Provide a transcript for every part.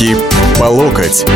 Руки по локоть.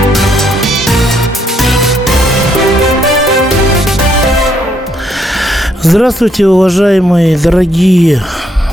Здравствуйте, уважаемые, дорогие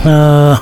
э,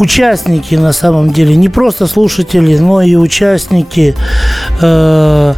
участники, на самом деле, не просто слушатели, но и участники э,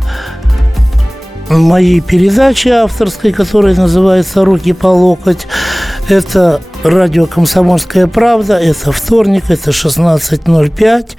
моей передачи авторской, которая называется «Руки по локоть». Это радио «Комсомольская правда», это вторник, это 16.05.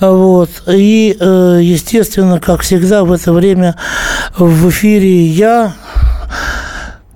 Вот. И, э, естественно, как всегда, в это время в эфире я,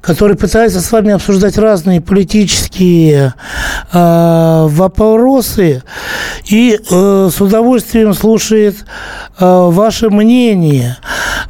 который пытается с вами обсуждать разные политические э, вопросы и э, с удовольствием слушает ваше мнение.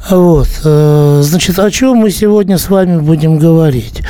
Вот. Значит, о чем мы сегодня с вами будем говорить?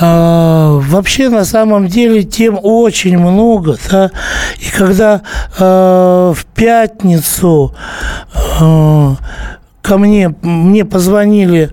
Э, вообще, на самом деле, тем очень много. Да? И когда э, в пятницу э, ко мне, мне позвонили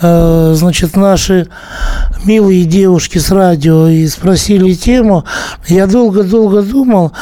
значит, наши милые девушки с радио и спросили тему, я долго-долго думал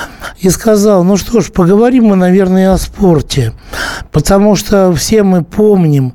и сказал, ну что ж, поговорим мы, наверное, о спорте, потому что все мы помним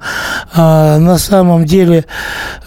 а, на самом деле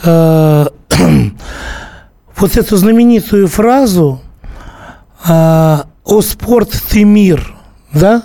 а, вот эту знаменитую фразу а, «О спорт ты мир», да,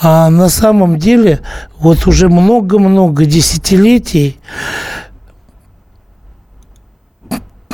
а на самом деле вот уже много-много десятилетий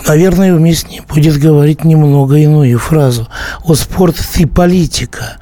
наверное, уместнее будет говорить немного иную фразу. О спорт ты политика.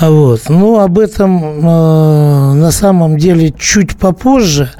Вот. Но об этом э, на самом деле чуть попозже.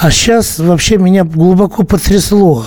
А сейчас вообще меня глубоко потрясло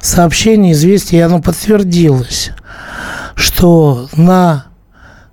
сообщение, известие, и оно подтвердилось, что на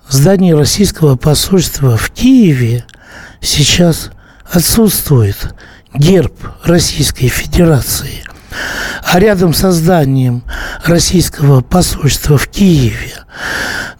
здании российского посольства в Киеве сейчас отсутствует герб Российской Федерации. А рядом со зданием российского посольства в Киеве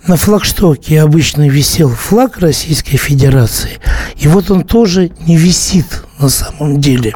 на флагштоке обычно висел флаг Российской Федерации, и вот он тоже не висит на самом деле.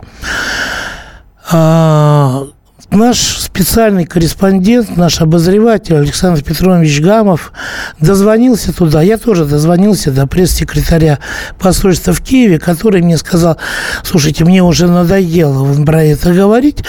А, Наш специальный корреспондент, наш обозреватель Александр Петрович Гамов дозвонился туда. Я тоже дозвонился до пресс-секретаря посольства в Киеве, который мне сказал, слушайте, мне уже надоело про это говорить.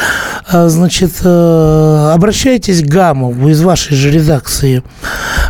А, значит, э, обращайтесь к Гамову из вашей же редакции.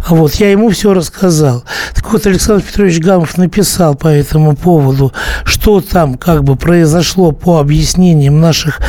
Вот, я ему все рассказал. Так вот, Александр Петрович Гамов написал по этому поводу, что там как бы произошло по объяснениям наших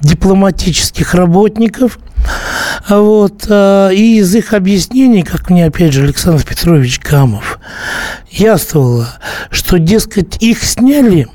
дипломатических работников. Вот, э, и из их объяснений, как мне опять же Александр Петрович Гамов, яствовало, что, дескать, их сняли,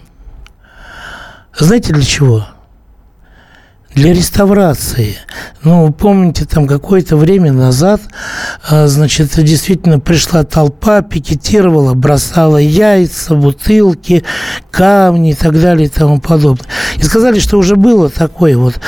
знаете для чего? Для реставрации. Ну, помните, там какое-то время назад, а, значит, действительно пришла толпа, пикетировала, бросала яйца, бутылки, камни и так далее и тому подобное. И сказали, что уже было такое вот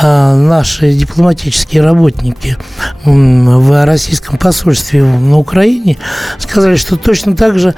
а, наши дипломатические работники в российском посольстве на Украине сказали, что точно так же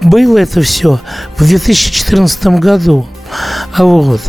было это все в 2014 году. Вот.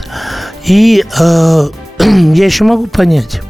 И э, я еще могу понять,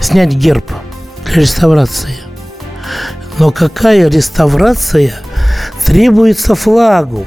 снять герб для реставрации. Но какая реставрация требуется флагу?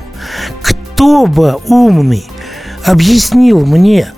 Кто бы умный объяснил мне,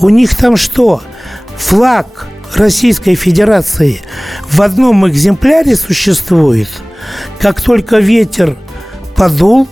у них там что, флаг Российской Федерации в одном экземпляре существует? Как только ветер подул,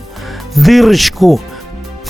дырочку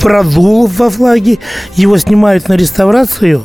продул во флаге, его снимают на реставрацию.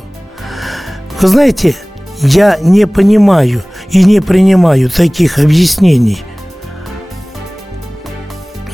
Вы знаете, я не понимаю и не принимаю таких объяснений.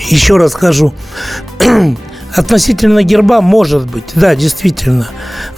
Еще раз скажу, относительно герба может быть, да, действительно.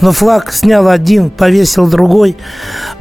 Но флаг снял один, повесил другой,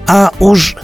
а уж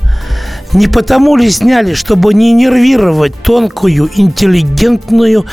не потому ли сняли, чтобы не нервировать тонкую, интеллигентную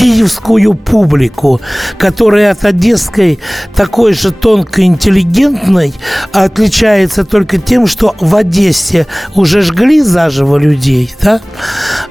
киевскую публику, которая от одесской такой же тонко интеллигентной отличается только тем, что в Одессе уже жгли заживо людей, да?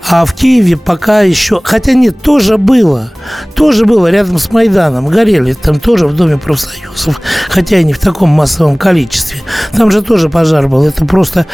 а в Киеве пока еще... Хотя нет, тоже было. Тоже было рядом с Майданом. Горели там тоже в Доме профсоюзов, хотя и не в таком массовом количестве. Там же тоже пожар был. Это просто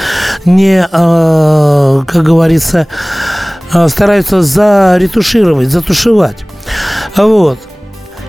не, э, как говорится, стараются заретушировать, затушевать. Вот.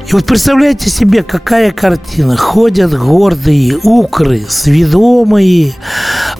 И вот представляете себе, какая картина. Ходят гордые укры, сведомые,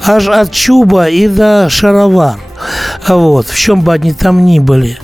аж от чуба и до шаровар. Вот, в чем бы они там ни были.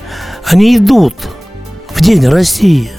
Они идут в День России.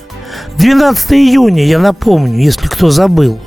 12 июня, я напомню, если кто забыл.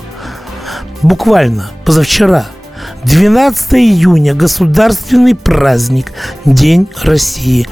Буквально позавчера – 12 июня – государственный праздник, День России.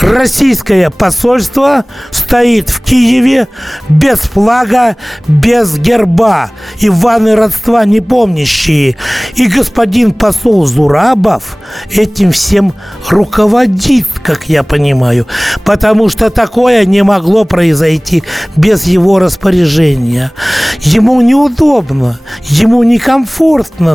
Российское посольство стоит в Киеве без флага, без герба. Иваны родства не помнящие. И господин посол Зурабов этим всем руководит, как я понимаю. Потому что такое не могло произойти без его распоряжения. Ему неудобно, ему некомфортно,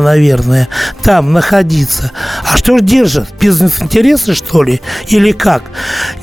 наверное там находиться. А что ж держат? Бизнес-интересы, что ли? Или как?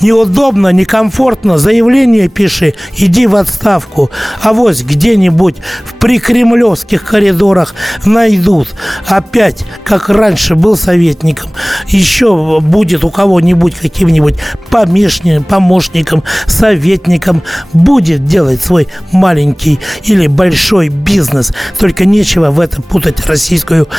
Неудобно, некомфортно, заявление пиши, иди в отставку. А вот где-нибудь в прикремлевских коридорах найдут. Опять, как раньше был советником, еще будет у кого-нибудь каким-нибудь помешным, помощником, советником, будет делать свой маленький или большой бизнес. Только нечего в это путать Российскую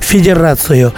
Федерацию Федерацию.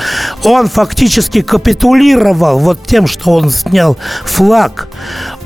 Он фактически капитулировал вот тем, что он снял флаг.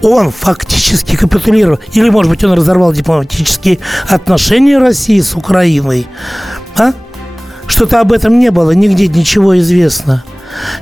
Он фактически капитулировал. Или, может быть, он разорвал дипломатические отношения России с Украиной. А? Что-то об этом не было, нигде ничего известно.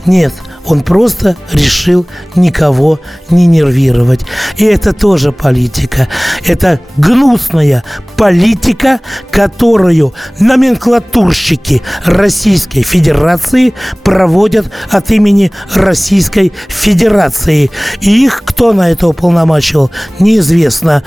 Нет, он просто решил никого не нервировать. И это тоже политика. Это гнусная политика, которую номенклатурщики Российской Федерации проводят от имени Российской Федерации. И их кто на это уполномочил, неизвестно.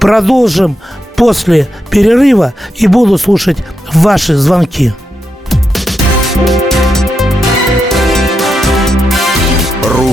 Продолжим после перерыва и буду слушать ваши звонки.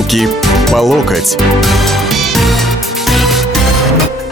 Руки по локоть.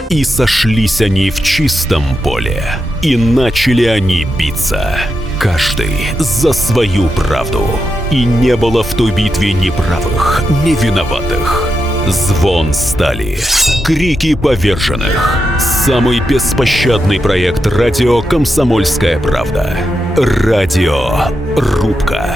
И сошлись они в чистом поле, и начали они биться. Каждый за свою правду. И не было в той битве ни правых, ни виноватых. Звон стали. Крики поверженных. Самый беспощадный проект радио «Комсомольская правда». Радио «Рубка».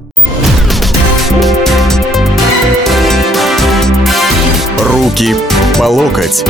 Руки по локоть.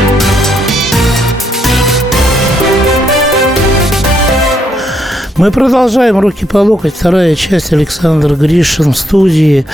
Мы продолжаем «Руки по локоть», вторая часть, Александр Гришин в студии.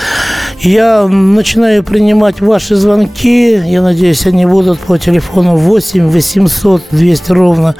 Я начинаю принимать ваши звонки. Я надеюсь, они будут по телефону 8 800 200 ровно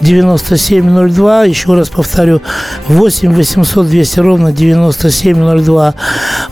9702. Еще раз повторю, 8 800 200 ровно 9702.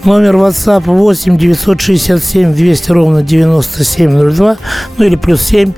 Номер WhatsApp 8 967 200 ровно 9702. Ну или плюс 7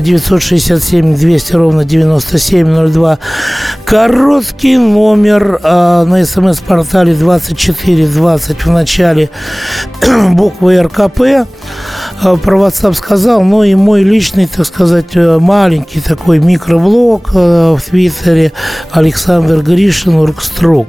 967 200 ровно 9702. Короткий номер э, на смс-портале 2420 в начале буквы РКП. Э, про сказал, но и мой личный, так сказать, э, маленький такой микроблог э, в Твиттере Александр Гришин, Уркструк.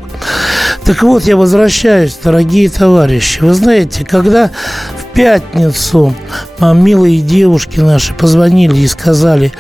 Так вот, я возвращаюсь, дорогие товарищи. Вы знаете, когда в пятницу милые девушки наши позвонили и сказали,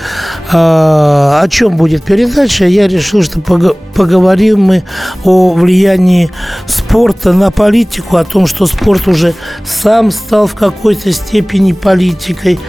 а, о чем будет передача, я решил, что поговорим мы о влиянии спорта на политику, о том, что спорт уже сам стал в какой-то степени политикой,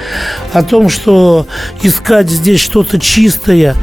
о том, что искать здесь что-то чистое,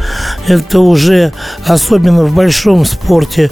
это уже, особенно в большом спорте,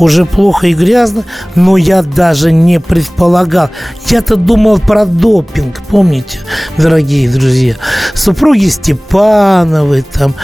уже плохо и грязно, но я даже не предполагал. Я-то думал про допинг, помните, дорогие друзья? Супруги Степановой, там,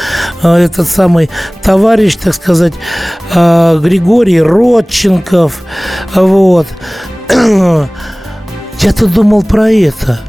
э, этот самый товарищ, так сказать, э, Григорий Родченков, вот. Я-то думал про это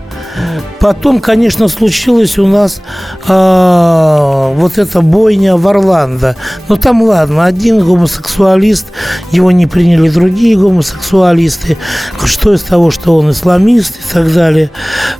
Потом, конечно, случилось у нас э, вот эта бойня в Орландо. Но там, ладно, один гомосексуалист, его не приняли другие гомосексуалисты. Что из того, что он исламист и так далее.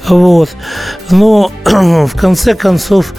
Вот. Но в конце концов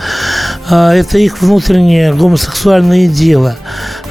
э, это их внутреннее гомосексуальное дело.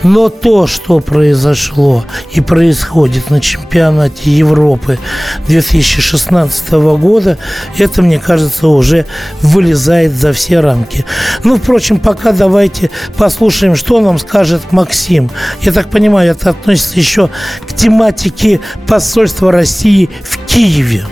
Но то, что произошло и происходит на чемпионате Европы 2016 года, это, мне кажется, уже вылезает за все рамки. Ну, впрочем, пока давайте послушаем, что нам скажет Максим. Я так понимаю, это относится еще к тематике посольства России в Киеве.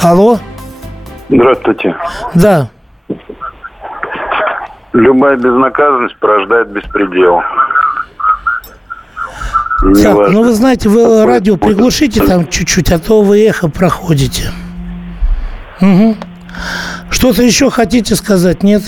Алло? Здравствуйте. Да. Любая безнаказанность порождает беспредел. Так, ну вы знаете, вы радио приглушите там чуть-чуть, а то вы эхо проходите. Угу. Что-то еще хотите сказать, нет?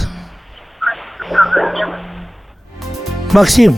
Максим.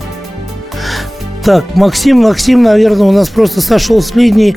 Так, Максим, Максим, наверное, у нас просто сошел с линии.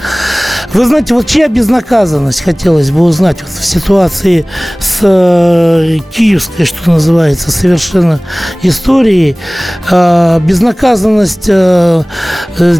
Вы знаете, вот чья безнаказанность хотелось бы узнать вот в ситуации с э, киевской, что называется, совершенно историей. Э, безнаказанность э, э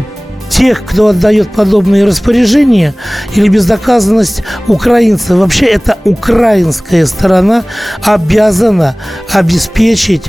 тех, кто отдает подобные распоряжения, или бездоказанность украинцев. Вообще это украинская сторона обязана обеспечить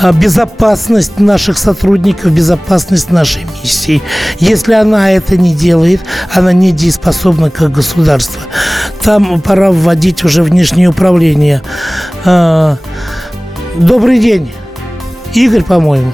а, безопасность наших сотрудников, безопасность нашей миссии. Если она это не делает, она недееспособна как государство. Там пора вводить уже внешнее управление. А, добрый день. Игорь, по-моему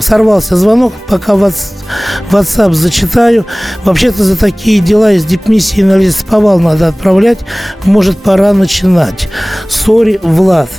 сорвался звонок, пока WhatsApp зачитаю. Вообще-то за такие дела из дипмиссии на лесоповал надо отправлять. Может, пора начинать. Сори, Влад.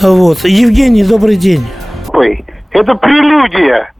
Вот. Евгений, добрый день. Ой, это прелюдия.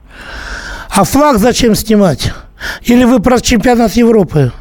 А флаг зачем снимать? Или вы про чемпионат Европы?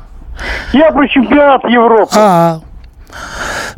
Я про чемпионат Европы. А,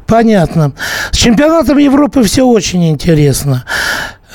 понятно. С чемпионатом Европы все очень интересно.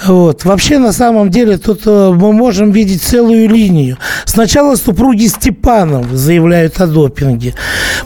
Вот. Вообще, на самом деле, тут э, мы можем видеть целую линию. Сначала супруги Степанов заявляют о допинге.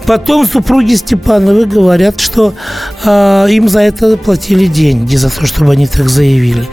Потом супруги Степановы говорят, что э, им за это платили деньги, за то, чтобы они так заявили.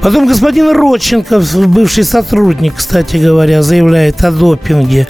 Потом господин Родченков, бывший сотрудник, кстати говоря, заявляет о допинге.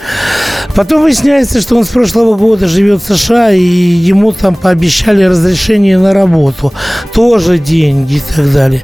Потом выясняется, что он с прошлого года живет в США, и ему там пообещали разрешение на работу. Тоже деньги и так далее.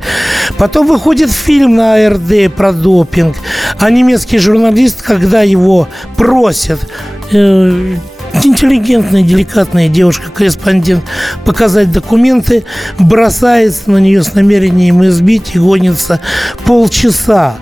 Потом выходит фильм на АРД про допинг. А немецкий журналист, когда его просят э, интеллигентная, деликатная девушка-корреспондент показать документы, бросается на нее с намерением избить и гонится полчаса.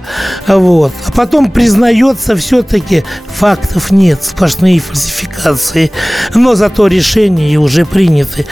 Вот. А потом признается все-таки, фактов нет, сплошные фальсификации. Но зато решения уже приняты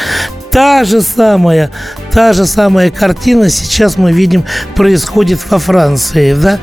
та же самая, та же самая картина сейчас мы видим происходит во Франции, да?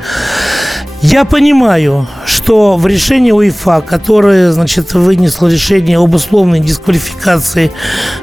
Я понимаю, что в решении УЕФА, которое, значит, вынесло решение об условной дисквалификации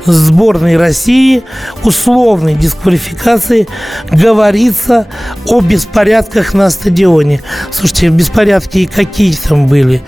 сборной России, условной дисквалификации, говорится о беспорядках на стадионе. Слушайте, беспорядки какие там были?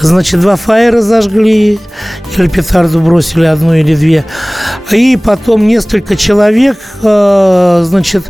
Значит, два фаера зажгли, или петарду бросили одну или две. И потом несколько человек, э, значит,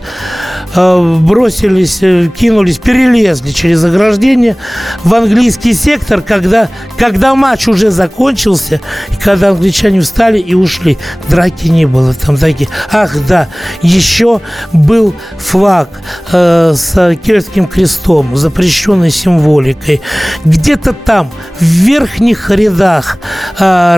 бросились, э, кинулись, перелезли через ограждение в английский сектор, когда, когда матч уже закончился, и когда англичане встали и ушли. Драки не было там такие. Ах, да, еще был флаг э, с кельтским крестом, запрещенной символикой. Где-то там, в верхних рядах э,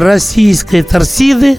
российской торсиды,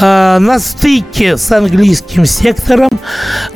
э, на стыке с английским сектором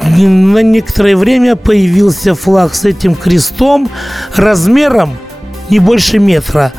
на некоторое время появился флаг с этим крестом размером не больше метра.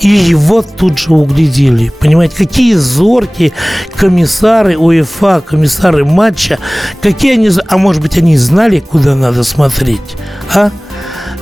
И его тут же углядели. Понимаете, какие зоркие комиссары УЕФА, комиссары матча, какие они... А может быть, они знали, куда надо смотреть? А?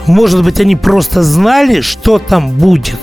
Может быть, они просто знали, что там будет.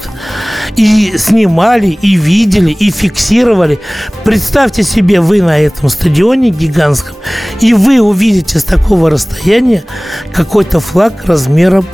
И снимали, и видели, и фиксировали. Представьте себе, вы на этом стадионе гигантском, и вы увидите с такого расстояния какой-то флаг размером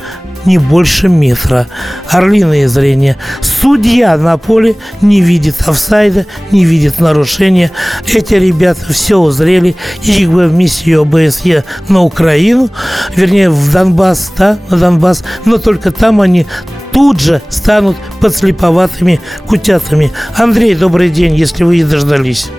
не больше метра. Орлиное зрение. Судья на поле не видит офсайда, не видит нарушения. Эти ребята все узрели. Их бы в миссию ОБСЕ на Украину, вернее, в Донбасс, да, на Донбасс. Но только там они тут же станут подслеповатыми кутятами. Андрей, добрый день, если вы и дождались.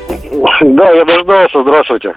Да, я дождался. Здравствуйте.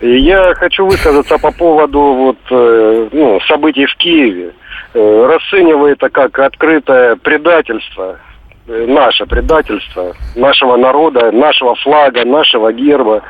Я хочу высказаться по поводу вот, э, ну, событий в Киеве. Э, расцениваю это как открытое предательство, э, наше предательство нашего народа, нашего флага, нашего герба.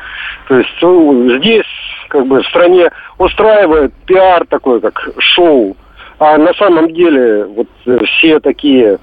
То есть ну, здесь как бы в стране устраивает пиар такой, как шоу. А на самом деле вот все такие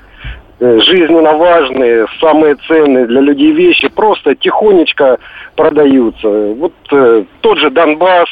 жизненно важные, самые ценные для людей вещи просто тихонечко продаются. Вот э, тот же Донбасс,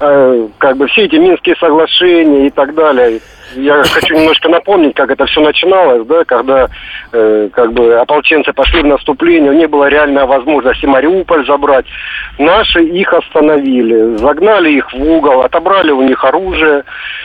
э, как бы все эти Минские соглашения и так далее я хочу немножко напомнить, как это все начиналось, да, когда э, как бы ополченцы пошли в наступление, не было реальной возможности Мариуполь забрать. Наши их остановили, загнали их в угол, отобрали у них оружие,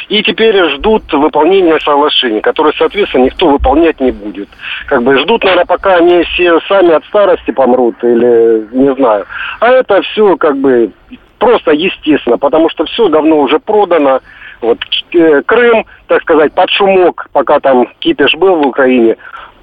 и теперь ждут выполнения соглашений, которые, соответственно, никто выполнять не будет. Как бы ждут, наверное, пока они все сами от старости помрут, или не знаю. А это все как бы просто естественно, потому что все давно уже продано. Вот э, Крым, так сказать, под шумок, пока там кипиш был в Украине,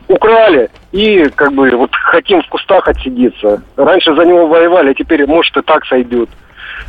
украли и как бы вот хотим в кустах отсидеться. Раньше за него воевали, а теперь может и так сойдет.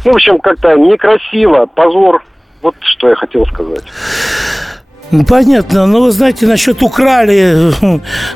Ну, в общем, как-то некрасиво, позор. Вот что я хотел сказать. Ну, понятно, но вы знаете, насчет украли,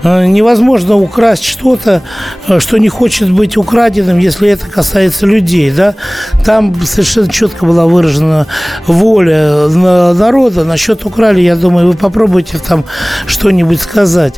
э, невозможно украсть что-то, э, что не хочет быть украденным, если это касается людей, да. Там совершенно четко была выражена воля народа. Насчет украли, я думаю, вы попробуйте там что-нибудь сказать.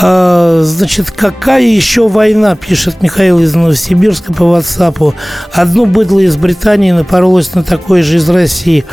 А, значит, какая еще война, пишет Михаил из Новосибирска по WhatsApp. Одно быдло из Британии напоролось на такое же из России.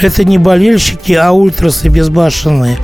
Это не болельщики, а ультрасы без безбашенные.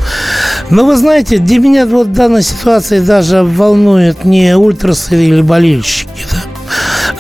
Но вы знаете, для меня вот в данной ситуации даже волнует не ультрасы или болельщики. Да?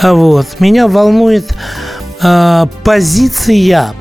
А вот. Меня волнует а, позиция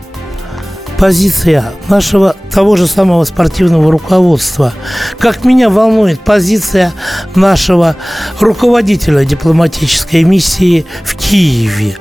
позиция нашего того же самого спортивного руководства. Как меня волнует позиция нашего руководителя дипломатической миссии в Киеве.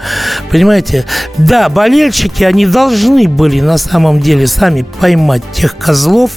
Понимаете? Да, болельщики, они должны были на самом деле сами поймать тех козлов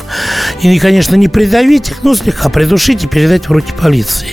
и, конечно, не придавить их, но слегка придушить и передать в руки полиции.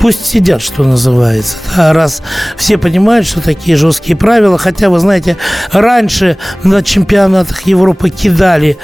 Пусть сидят, что называется. Да, раз все понимают, что такие жесткие правила, хотя, вы знаете, раньше на чемпионатах Европы кидали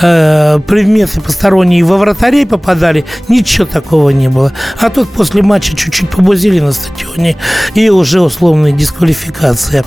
э, предметы посторонние во вратарей попадали, ничего такого не было. А тут после матча чуть-чуть побузили на стадионе и уже условная дисквалификация.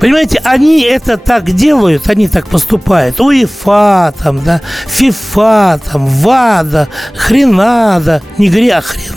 Понимаете, они это так делают, они так поступают. УЕФА, там, да, ФИФА, там, ВАДА, хренада, не а хренада.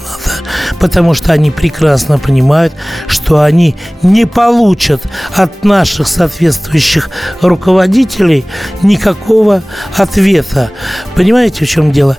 Потому что они прекрасно понимают, что они не получат от наших соответствующих руководителей никакого ответа. Понимаете, в чем дело?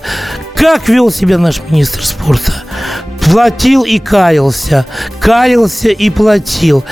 Как вел себя наш министр спорта? Платил и каялся. Каялся и платил.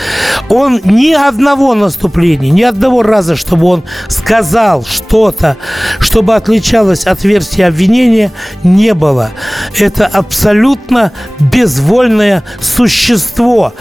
Он ни одного наступления, ни одного раза, чтобы он сказал что-то, чтобы отличалось от версии обвинения, не было. Это абсолютно безвольное существо.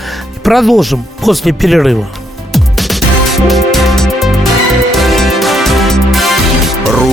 Продолжим после перерыва.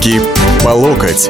Руки по локоть.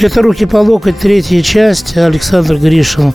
Это «Руки по локоть», третья часть. Александр Гришин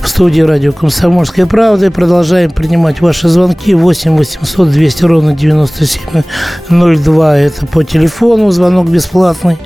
в студии радио «Комсомольская правда». Продолжаем принимать ваши звонки. 8 800 200 ровно 9702. Это по телефону, звонок бесплатный.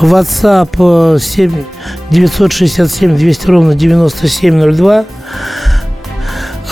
WhatsApp 7 967 200 ровно 9702.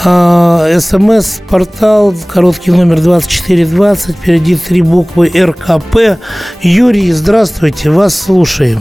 А, СМС-портал, короткий номер 2420, впереди три буквы РКП. Юрий, здравствуйте, вас слушаем.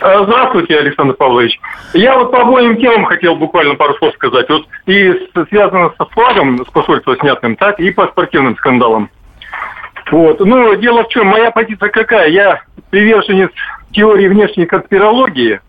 А, здравствуйте, Александр Павлович. Я вот по обоим темам хотел буквально пару слов сказать. Вот и связано со флагом, с посольства снятым, так и по спортивным скандалам. Вот. Ну, дело в чем, моя позиция какая? Я приверженец теории внешней конспирологии.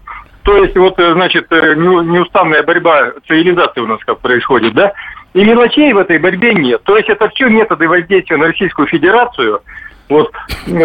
То есть, вот, э, значит, э, неустанная борьба цивилизации у нас как происходит, да? И мелочей в этой борьбе нет. То есть, это все методы воздействия на Российскую Федерацию – вот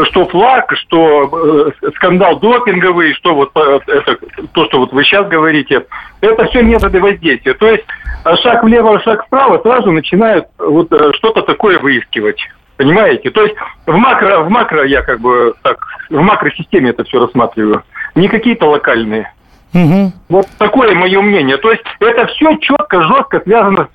что флаг, что э, скандал допинговый, что вот э, это то, что вот вы сейчас говорите, это все методы воздействия. То есть э, шаг влево, шаг вправо сразу начинают вот что-то такое выискивать. Понимаете? То есть в макро, в макро я как бы так, в макросистеме это все рассматриваю. Не какие-то локальные. Угу. Вот такое мое мнение. То есть это все четко, жестко связано с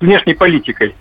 внешней политикой.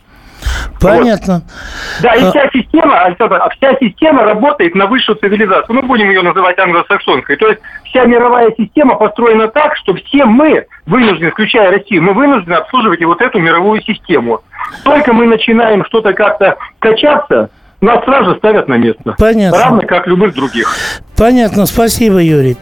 Понятно. Вот. Да, и а... вся система, Александр, вся система работает на высшую цивилизацию. Мы будем ее называть англосаксонской. То есть вся мировая система построена так, что все мы вынуждены, включая Россию, мы вынуждены обслуживать и вот эту мировую систему. Только мы начинаем что-то как-то качаться, нас сразу ставят на место. Понятно. Равно как любых других. Понятно. Спасибо, Юрий.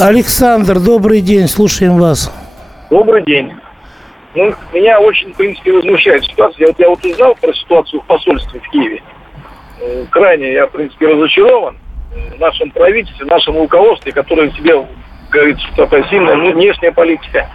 Александр, добрый день. Слушаем вас. Добрый день. Ну, меня очень, в принципе, возмущает ситуация. Я вот, я вот узнал про ситуацию в посольстве в Киеве. Э, крайне я, в принципе, разочарован в нашем правительстве, в нашем руководстве, которое себе, говорится, такая сильная внешняя политика.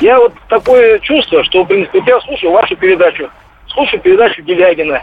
Я вот такое чувство, что, в принципе, я слушаю вашу передачу, слушаю передачу Делягина.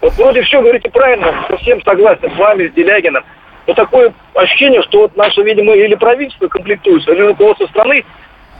Вот вроде все говорите правильно, совсем согласен с вами, с Делягином. Но такое ощущение, что вот наше, видимо, или правительство комплектуется, или руководство страны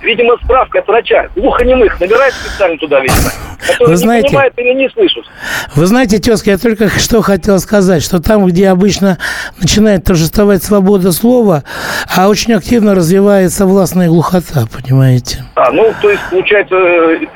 Видимо, справка от врача. Глухонемых набирает специально туда, видимо. Вы знаете, не понимают или не слышат. Вы знаете, тезка, я только что хотел сказать, что там, где обычно начинает торжествовать свобода слова, а очень активно развивается властная глухота, понимаете? А, ну, то есть, получается,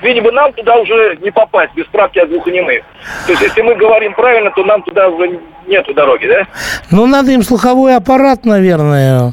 видимо, нам туда уже не попасть без справки от глухонемых. То есть, если мы говорим правильно, то нам туда уже нету дороги, да? Ну, надо им слуховой аппарат, наверное,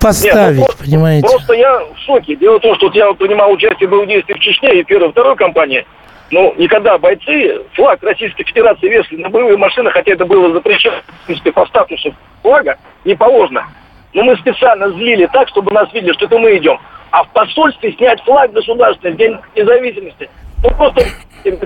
поставить, Нет, ну, просто, понимаете? Просто я в шоке. Дело в том, что вот я вот принимал участие в боевых действиях в Чечне и первой, второй компании. Ну, никогда бойцы флаг Российской Федерации весили на боевые машины, хотя это было запрещено, в принципе, по статусу флага, не положено. Но мы специально злили так, чтобы нас видели, что это мы идем. А в посольстве снять флаг государственный, День независимости, ну просто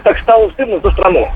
так стало стыдно за страну.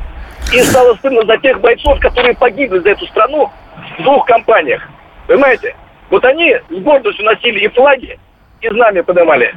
И стало стыдно за тех бойцов, которые погибли за эту страну в двух компаниях. Понимаете? Вот они с гордостью носили и флаги, и знамя поднимали.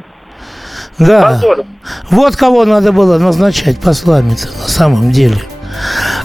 Да. Позор. Вот кого надо было назначать послами на самом деле.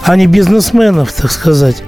А не бизнесменов, так сказать.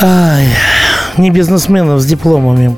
Ай, не бизнесменов с дипломами.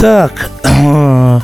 Так,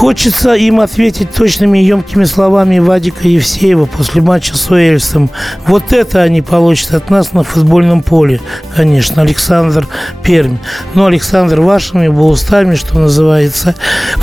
Хочется им ответить точными и емкими словами Вадика Евсеева после матча с Уэльсом. Вот это они получат от нас на футбольном поле, конечно, Александр Пермь. Но Александр вашими бы устами, что называется.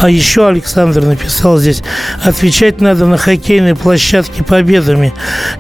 А еще Александр написал здесь, отвечать надо на хоккейной площадке победами,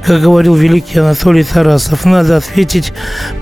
как говорил великий Анатолий Тарасов. Надо ответить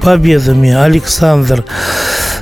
победами, Александр.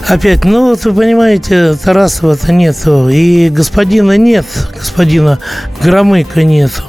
Опять, ну вот вы понимаете, Тарасова-то нету, и господина нет, господина Громыка нету.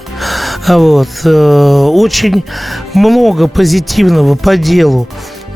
Вот, э, очень много позитивного по делу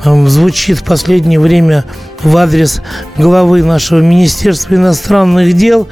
звучит в последнее время в адрес главы нашего Министерства иностранных дел,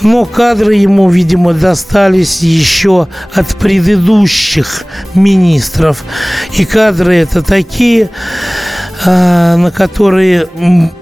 но кадры ему, видимо, достались еще от предыдущих министров. И кадры это такие, на которые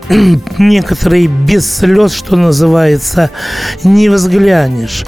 некоторые без слез, что называется, не взглянешь.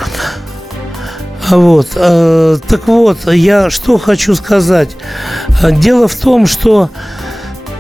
Вот. Э, так вот, я что хочу сказать. Дело в том, что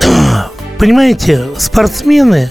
Понимаете, спортсмены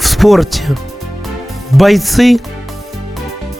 в спорте, бойцы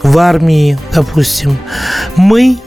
в армии, допустим, мы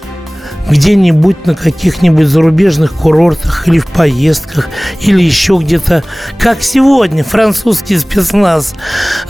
где-нибудь на каких-нибудь зарубежных курортах или в поездках, или еще где-то. Как сегодня французский спецназ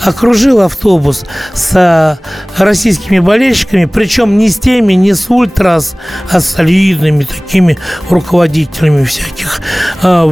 окружил автобус с российскими болельщиками, причем не с теми, не с ультрас, а с солидными такими руководителями всяких э,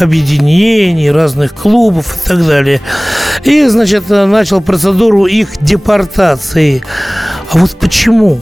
объединений, разных клубов и так далее. И, значит, начал процедуру их депортации. А вот почему?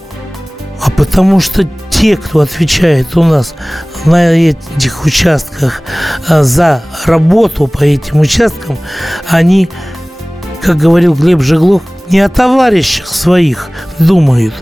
А потому что те, кто отвечает у нас на этих участках а, за работу по этим участкам, они, как говорил Глеб Жеглов, не о товарищах своих думают,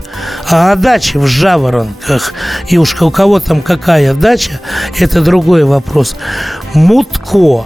а о даче в Жаворонках. И уж у кого там какая дача, это другой вопрос. Мутко.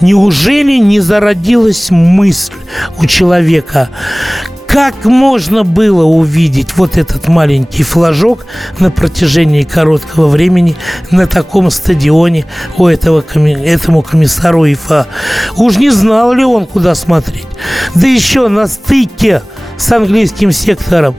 Неужели не зародилась мысль у человека, как можно было увидеть вот этот маленький флажок на протяжении короткого времени на таком стадионе у этого, этому комиссару ИФА? Уж не знал ли он, куда смотреть? Да еще на стыке с английским сектором.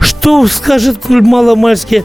Что скажет маломальски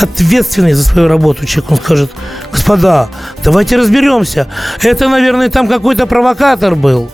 ответственный за свою работу человек? Он скажет, господа, давайте разберемся. Это, наверное, там какой-то провокатор был.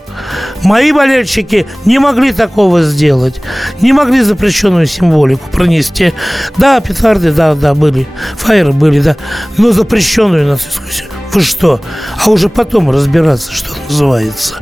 Мои болельщики не могли такого сделать. Не могли запрещенную символику пронести. Да, петарды, да, да, были. Фаеры были, да. Но запрещенную нацистскую Вы что? А уже потом разбираться, что называется.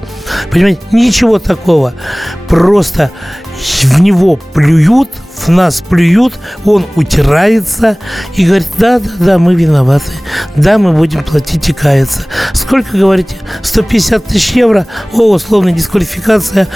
Понимаете, ничего такого. Просто в него плюют, в нас плюют, он утирается и говорит, да, да, да, мы виноваты, да, мы будем платить и каяться. Сколько, говорите, 150 тысяч евро, о, условная дисквалификация,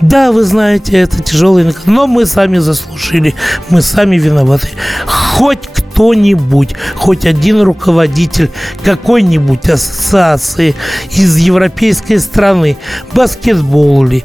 да, вы знаете, это тяжелый, но мы сами заслужили, мы сами виноваты. Хоть кто-нибудь, хоть один руководитель какой-нибудь ассоциации из европейской страны, баскетбол ли,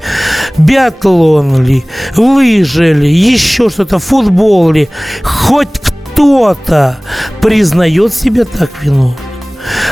биатлон ли, лыжи ли, еще что-то, футбол ли, хоть кто-то признает себя так виновным.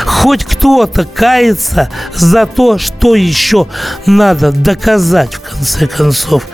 Хоть кто-то кается за то, что еще надо доказать в конце концов.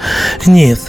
Нет,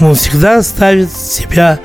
он всегда ставит себя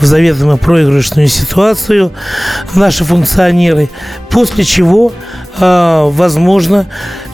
в заведомо проигрышную ситуацию, наши функционеры, после чего, э, возможно,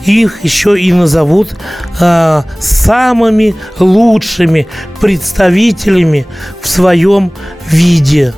их еще и назовут э, самыми лучшими представителями в своем виде.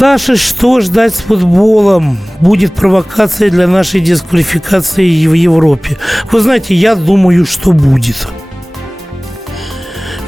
Саша, что ждать с футболом? Будет провокация для нашей дисквалификации в Европе. Вы знаете, я думаю, что будет.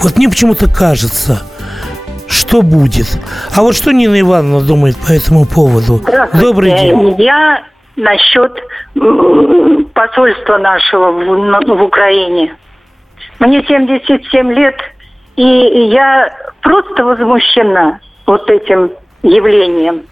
Вот мне почему-то кажется, что будет. А вот что Нина Ивановна думает по этому поводу? Добрый день. Я насчет посольства нашего в, в Украине. Мне 77 лет, и я просто возмущена вот этим явлением.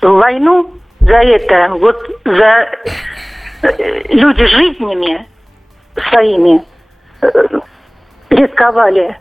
В войну за это, вот за э, люди жизнями своими э, рисковали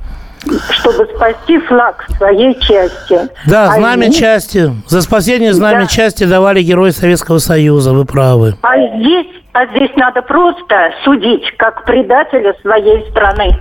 чтобы спасти флаг своей части. Да, а знамя здесь... части. За спасение знамя да. части давали герои Советского Союза, вы правы. А здесь, а здесь надо просто судить как предателя своей страны.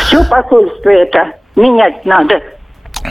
Все посольство это менять надо.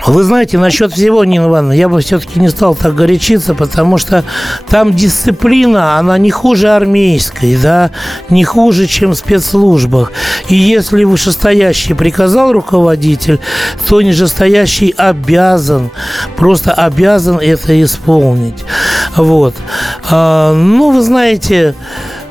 Вы знаете, насчет всего, Нина Ивановна, я бы все-таки не стал так горячиться, потому что там дисциплина, она не хуже армейской, да, не хуже, чем в спецслужбах. И если вышестоящий приказал руководитель, то нижестоящий обязан, просто обязан это исполнить. Вот. А, ну, вы знаете,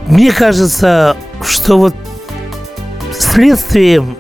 мне кажется, что вот следствием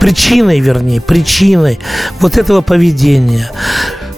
причиной, вернее, причиной вот этого поведения.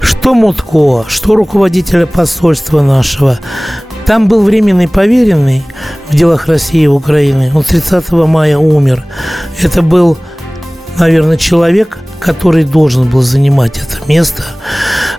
Что Мутко, что руководителя посольства нашего. Там был временный поверенный в делах России и Украины. Он 30 мая умер. Это был, наверное, человек, который должен был занимать это место.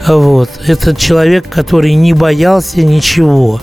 Вот. Это человек, который не боялся ничего.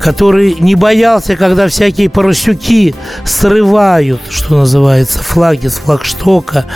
Который не боялся, когда всякие парусюки срывают, что называется, флаги с флагштока,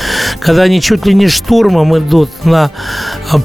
когда они чуть ли не штурмом идут на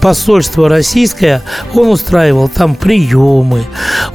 посольство российское, он устраивал там приемы,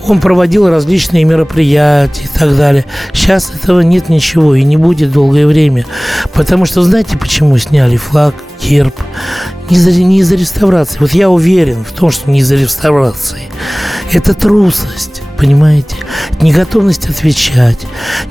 он проводил различные мероприятия и так далее. Сейчас этого нет ничего и не будет долгое время. Потому что знаете, почему сняли флаг, герб? Не из-за, не из-за реставрации. Вот я уверен в том, что не из-за реставрации. Это трусость понимаете? Неготовность отвечать,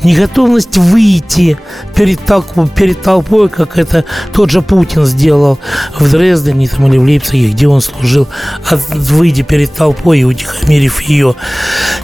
неготовность выйти перед, толпой, перед толпой, как это тот же Путин сделал в Дрездене там, или в Лейпциге, где он служил, от, выйдя перед толпой и утихомирив ее.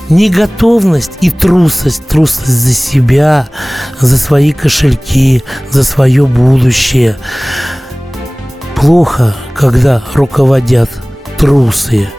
Неготовность и трусость, трусость за себя, за свои кошельки, за свое будущее. Плохо, когда руководят трусы,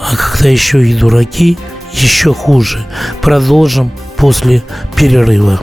а когда еще и дураки – еще хуже. Продолжим после перерыва.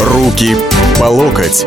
Руки по локоть.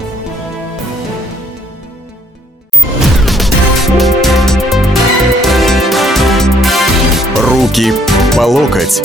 Руки по локоть.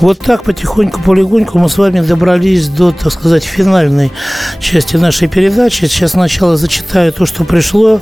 Вот так потихоньку, полегоньку мы с вами добрались до, так сказать, финальной части нашей передачи. Сейчас сначала зачитаю то, что пришло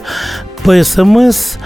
по СМС.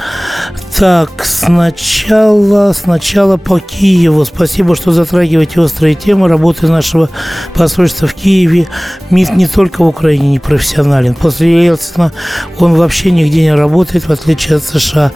Так, сначала, сначала по Киеву. Спасибо, что затрагиваете острые темы работы нашего посольства в Киеве. МИД не только в Украине не профессионален. После Ельцина он вообще нигде не работает, в отличие от США.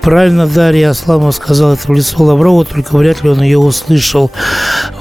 Правильно Дарья Асламова сказала это в лицо Лаврова, только вряд ли он ее услышал.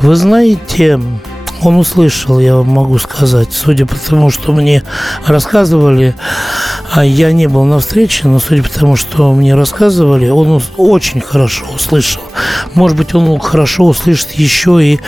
Вы знаете, он услышал, я могу сказать, судя по тому, что мне рассказывали, а я не был на встрече, но судя по тому, что мне рассказывали, он очень хорошо услышал. Может быть, он хорошо услышит еще и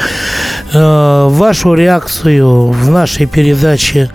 э, вашу реакцию в нашей передаче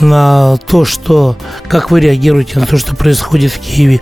на то, что, как вы реагируете на то, что происходит в Киеве.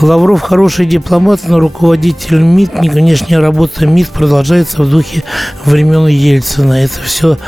Лавров хороший дипломат, но руководитель МИД, внешняя работа МИД продолжается в духе времен Ельцина. Это все все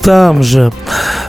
там же.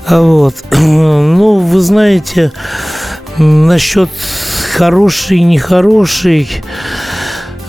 Вот. Ну, вы знаете, насчет хороший, нехороший,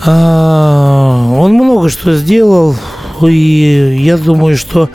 а, он много что сделал. И я думаю, что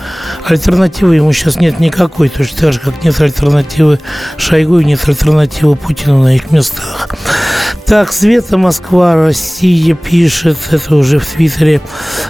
альтернативы ему сейчас нет никакой. Точно так же, как нет альтернативы Шойгу и нет альтернативы Путину на их местах. Так, Света Москва, Россия пишет, это уже в Твиттере.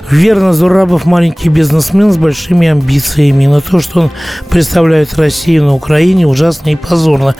Верно, Зурабов маленький бизнесмен с большими амбициями. Но то, что он представляет Россию на Украине, ужасно и позорно.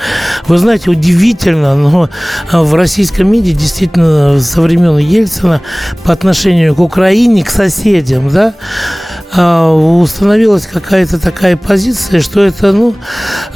Вы знаете, удивительно, но в российском МИДе действительно со времен Ельцина по отношению к Украине, к соседям, да, а, установилась какая-то такая позиция, что это, ну,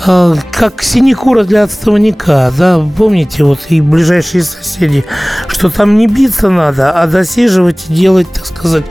а, как синекура для отставника, да, помните, вот и ближайшие соседи, что там не биться надо, а досиживать и делать, так сказать,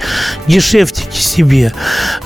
гешефтики себе.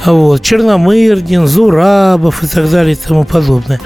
Вот, Черномырдин, Зурабов и так далее и тому подобное.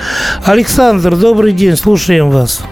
Александр, добрый день, слушаем вас.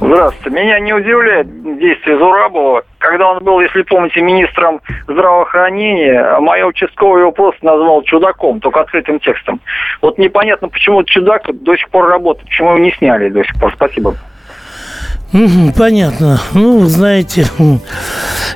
Здравствуйте. Меня не удивляет действие Зурабова. Когда он был, если помните, министром здравоохранения, моя участковая его просто назвал чудаком, только открытым текстом. Вот непонятно, почему чудак до сих пор работает, почему его не сняли до сих пор. Спасибо. Понятно. Ну, знаете,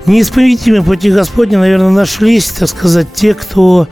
неисповедимые пути Господни, наверное, нашлись, так сказать, те, кто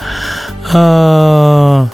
э,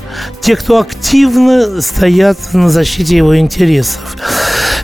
те, кто активно стоят на защите его интересов.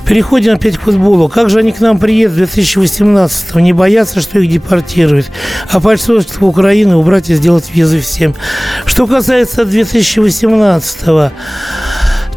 Переходим опять к футболу. Как же они к нам приедут в 2018 Не боятся, что их депортируют. А посольство Украины убрать и сделать визы всем. Что касается 2018 -го,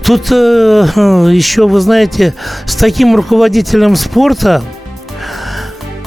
Тут э, еще, вы знаете, с таким руководителем спорта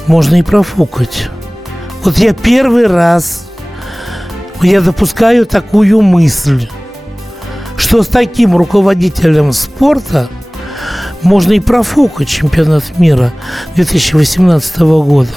можно и профукать. Вот я первый раз, я допускаю такую мысль, что с таким руководителем спорта можно и профукать чемпионат мира 2018 года.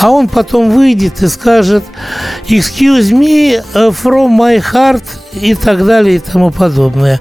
А он потом выйдет и скажет «Excuse me uh, from my heart» и так далее и тому подобное.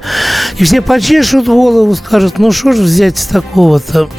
И все почешут голову, скажут, ну что ж взять с такого-то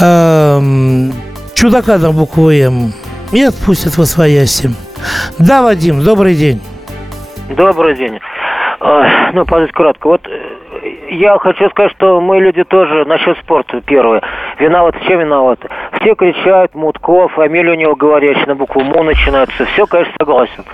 эм, чудака на букву «М» и отпустят во свояси. Да, Вадим, добрый день. Добрый день. А, ну, пожалуйста, кратко. Вот я хочу сказать, что мы люди тоже насчет спорта первые. Виноваты, чем виноваты? Все кричают, Мутко, фамилия у него говорящая, на букву Му начинается. Все, конечно, согласен.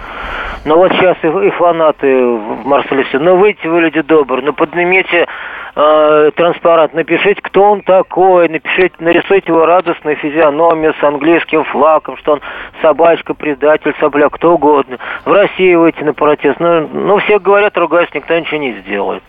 Но вот сейчас и, и фанаты в Марселесе, ну выйдите вы, люди добрые, ну поднимите э, транспарант, напишите, кто он такой, напишите, нарисуйте его радостную физиономию с английским флагом, что он собачка, предатель, собля, кто угодно. В России выйти на протест. Ну, ну все говорят, ругаются, никто ничего не сделает.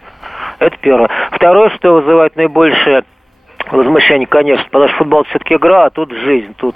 Это первое. Второе, что вызывает наибольшее возмущение, конечно, потому что футбол все-таки игра, а тут жизнь. Тут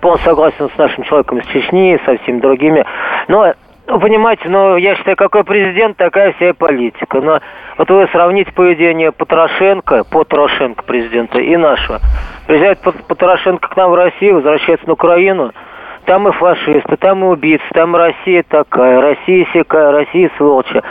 полностью согласен с нашим человеком из Чечни, со всеми другими. Но ну, понимаете, ну, я считаю, какой президент, такая вся и политика. Но вот вы сравните поведение Потрошенко, Потрошенко президента и нашего. Приезжает Потрошенко к нам в Россию, возвращается на Украину – там и фашисты, там и убийцы, там Россия такая, Россия сякая, Россия сволочи.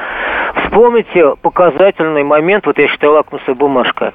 Вспомните показательный момент, вот я считаю, лакмусовая бумажка,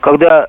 когда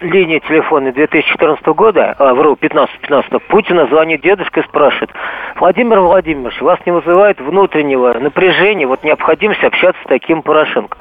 линия телефона 2014 года, а, вру, 15-15, Путина звонит дедушка и спрашивает, Владимир Владимирович, вас не вызывает внутреннего напряжения, вот необходимость общаться с таким Порошенко?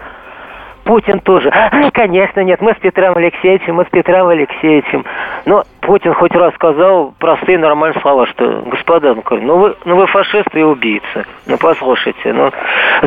Путин тоже. А, конечно, нет, мы с Петром Алексеевичем, мы с Петром Алексеевичем. Но Путин хоть раз сказал простые нормальные слова, что, господа, ну, ну вы, ну вы фашисты и убийцы. Ну послушайте, ну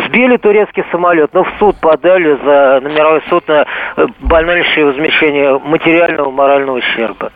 сбили турецкий самолет, ну в суд подали за на мировой суд на э, больнейшее возмещение материального морального ущерба.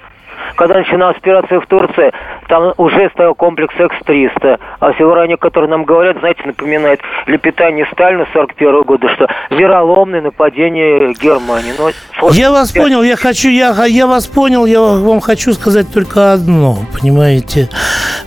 Когда начиналась операция в Турции, там уже стоял комплекс X-300. А все ранее, которые нам говорят, знаете, напоминает лепетание Сталина 41 года, что вероломное нападение Германии. Но, ну, я вас понял, я хочу, я, я вас понял, я вам хочу сказать только одно, понимаете.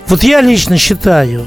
Вот я лично считаю,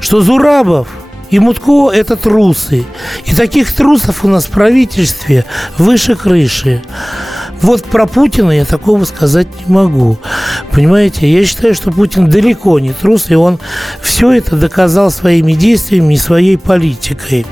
что Зурабов и Мутко – это трусы. И таких трусов у нас в правительстве выше крыши. Вот про Путина я такого сказать не могу. Понимаете, я считаю, что Путин далеко не трус, и он все это доказал своими действиями и своей политикой.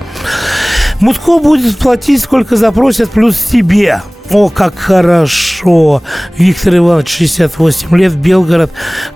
Мутко будет платить, сколько запросят, плюс себе – о, как хорошо! Виктор Иванович, 68 лет, Белгород,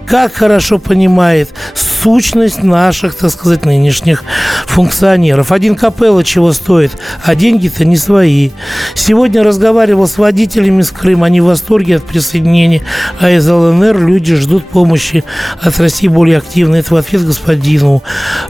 как хорошо понимает сущность наших, так сказать, нынешних функционеров. Один капелла чего стоит, а деньги-то не свои. Сегодня разговаривал с водителями с Крыма, они в восторге от присоединения, а из ЛНР люди ждут помощи от России более активно. Это в ответ господину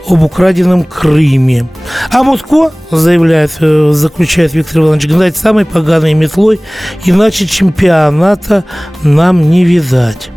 об украденном Крыме. А Мутко, заявляет, э, заключает Виктор Иванович, гнать самой поганой метлой собой, иначе чемпионата нам не видать.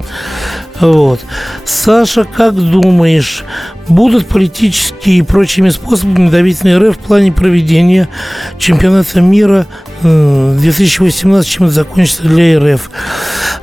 Вот. Саша, как думаешь, будут политические и прочими способами давить на РФ в плане проведения чемпионата мира 2018, чем это закончится для РФ?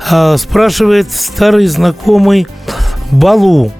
А, спрашивает старый знакомый Балу.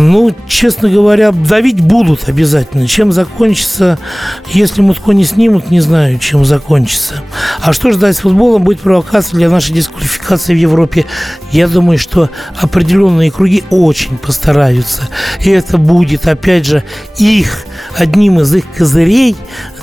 Ну, честно говоря, давить будут обязательно. Чем закончится, если Мутко не снимут, не знаю, чем закончится. А что ждать с футболом? Будет провокация для нашей дисквалификации в Европе. Я думаю, что определенные круги очень постараются. И это будет, опять же, их, одним из их козырей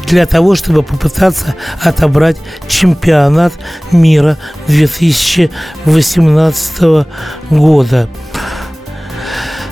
для того, чтобы попытаться отобрать чемпионат мира 2018 года.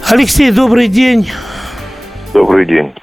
Алексей, добрый день. Добрый день.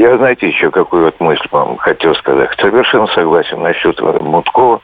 Я, знаете, еще какую вот мысль вам хотел сказать. Совершенно согласен насчет Муткова.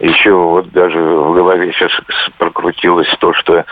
Еще вот даже в голове сейчас прокрутилось то, что,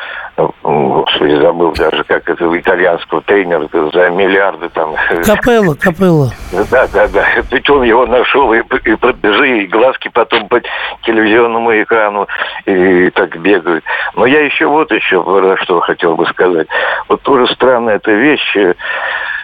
господи, забыл даже, как это у итальянского тренера за миллиарды там... Капелло, Капелло. Да, да, да. Ведь он его нашел и, и пробежи, и глазки потом по телевизионному экрану, и так бегают. Но я еще вот еще что хотел бы сказать. Вот тоже странная эта вещь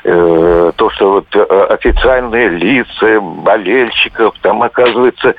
э, то, что вот э, официальные лица болельщиков, там, оказывается,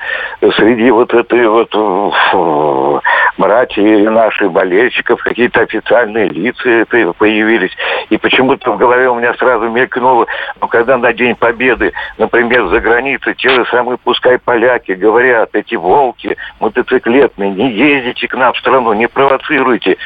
среди вот этой вот э, братьев наших болельщиков какие-то официальные лица это появились. И почему-то в голове у меня сразу мелькнуло, ну, когда на День Победы, например, за границей те же самые, пускай поляки, говорят, эти волки мотоциклетные, не ездите к нам в страну, не провоцируйте.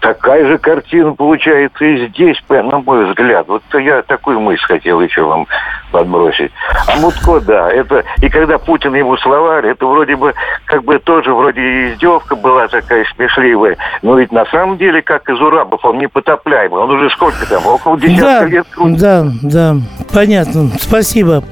Такая же картина получается и здесь, на мой взгляд. Вот я такую мысль хотел еще вам подбросить. А Мутко, да, это... И когда Путин ему словарь, это вроде бы, как бы тоже вроде издевка была такая смешливая. Но ведь на самом деле, как из Урабов, он непотопляемый. Он уже сколько там, около десятка да, лет крутит. Да, да, понятно. Спасибо.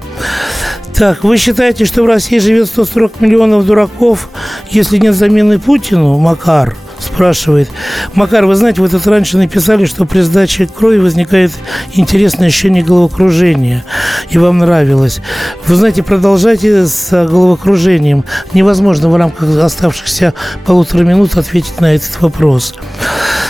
Так, вы считаете, что в России живет 140 миллионов дураков, если нет замены Путину, Макар? Спрашивает. Макар, вы знаете, вы тут раньше написали, что при сдаче крови возникает интересное ощущение головокружения, и вам нравилось. Вы знаете, продолжайте с головокружением. Невозможно в рамках оставшихся полутора минут ответить на этот вопрос.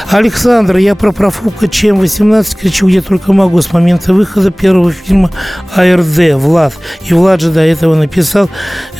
Александр, я про профука ЧМ-18 кричу, где только могу с момента выхода первого фильма АРД «Влад». И Влад же до этого написал,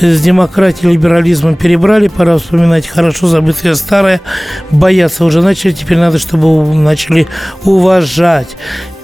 с демократией и либерализмом перебрали, пора вспоминать хорошо забытое старое, бояться уже начали, теперь надо, чтобы начали уважать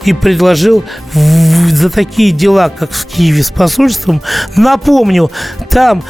и предложил за такие дела, как в Киеве с посольством. Напомню, там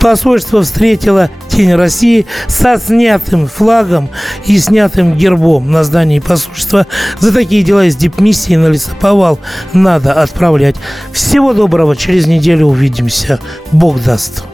посольство встретило День России со снятым флагом и снятым гербом на здании посольства. За такие дела из дипмиссии на лесоповал надо отправлять. Всего доброго, через неделю увидимся. Бог даст.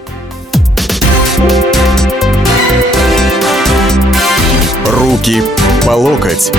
Руки по локоть.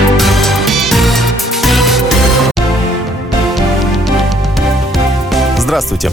Здравствуйте.